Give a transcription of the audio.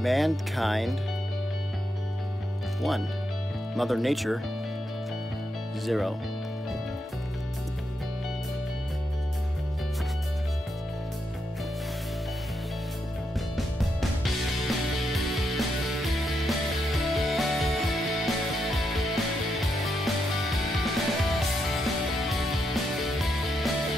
Mankind, 1. Mother Nature, 0.